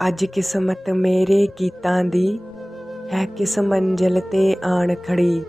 ਅੱਜ ਕਿਸਮਤ ਮੇਰੇ ਗੀਤਾਂ ਦੀ ਹੈ ਕਿਸ ਮੰਜ਼ਿਲ ਤੇ ਆਣ ਖੜੀ।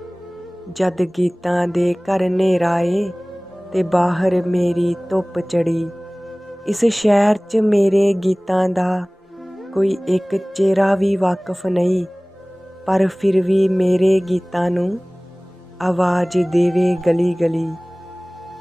ਜਦ ਗੀਤਾਂ ਦੇ ਘਰ ਹਨੇਰਾ ਏ ਤੇ ਬਾਹਰ ਮੇਰੀ ਧੁੱਪ ਚੜੀ। ਇਸ ਸ਼ਹਿਰ 'ਚ ਮੇਰੇ ਗੀਤਾਂ ਦਾ ਕੋਈ ਇੱਕ ਚਿਹਰਾ ਵੀ ਵਾਕਫ ਨਹੀਂ, ਪਰ ਫਿਰ ਵੀ ਮੇਰੇ ਗੀਤਾਂ ਨੂੰ ਆਵਾਜ਼ ਦੇਵੇ ਗਲੀ ਗਲੀ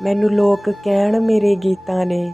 ਮੈਨੂੰ ਲੋਕ ਕਹਿਣ ਮੇਰੇ ਗੀਤਾਂ ਨੇ,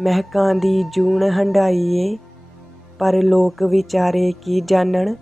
ਮਹਿਕਾਂ ਦੀ ਜੂਣ ਹੰਡਾਈ ਪਰ ਲੋਕ ਵਿਚਾਰੇ ਕੀ ਜਾਣਨ?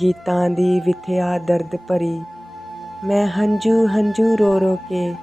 ਗੀਤਾਂ ਦੀ ਵਿਥਿਆ ਦਰਦ ਭਰੀ। ਮੈਂ ਹੰਝੂ ਹੰਝੂ ਰੋ ਰੋ ਕੇ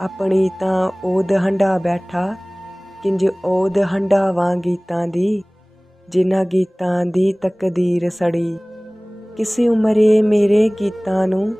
ਆਪਣੀ ਤਾਂ ਓਦ ਹੰਡਾ ਬੈਠਾ। ਕਿੰਜ ਓਦ ਹੰਡਾਵਾਂ ਗੀਤਾਂ ਦੀ, ਜਿਨ੍ਹਾਂ ਗੀਤਾਂ ਦੀ ਤਕਦੀਰ ਸੜੀ। ਕਿਸੇ ਉਮਰੇ ਮੇਰੇ ਗੀਤਾਂ ਨੂੰ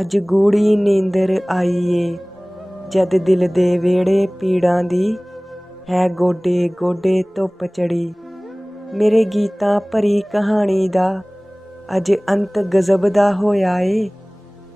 ਅੱਜ ਗੂੜੀ ਨੀਂਦਰ ਆਈ ਏ ਜਦ ਦਿਲ ਦੇ ਵਿਹੜੇ ਪੀੜਾਂ ਦੀ, ਹੈ ਗੋਡੇ ਗੋਡੇ ਧੁੱਪ ਚੜੀ। ਮੇਰੇ ਗੀਤਾਂ ਭਰੀ ਕਹਾਣੀ ਦਾ ਅੱਜ ਅੰਤ ਗਜ਼ਬ ਦਾ ਹੋਇਆ ਏ।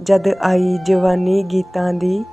ਜਦ ਆਈ ਜਵਾਨੀ ਗੀਤਾਂ ਦੀ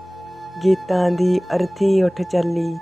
ਗੀਤਾਂ ਦੀ ਅਰਥੀ ਉੱਠ ਚੱਲੀ।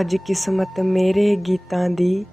ਅੱਜ ਕਿਸਮਤ ਮੇਰੇ ਗੀਤਾਂ ਦੀ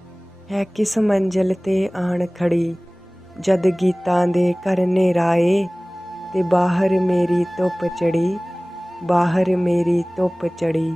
ਹੈ ਕਿਸ ਮੰਜ਼ਿਲ ਤੇ ਆਣ ਖੜੀ। ਜਦ ਗੀਤਾਂ ਦੇ ਘਰ ਹਨੇਰਾ ਏ ਤੇ ਬਾਹਰ ਮੇਰੀ ਧੁੱਪ ਚੜੀ, ਬਾਹਰ ਮੇਰੀ ਧੁੱਪ ਚੜੀ।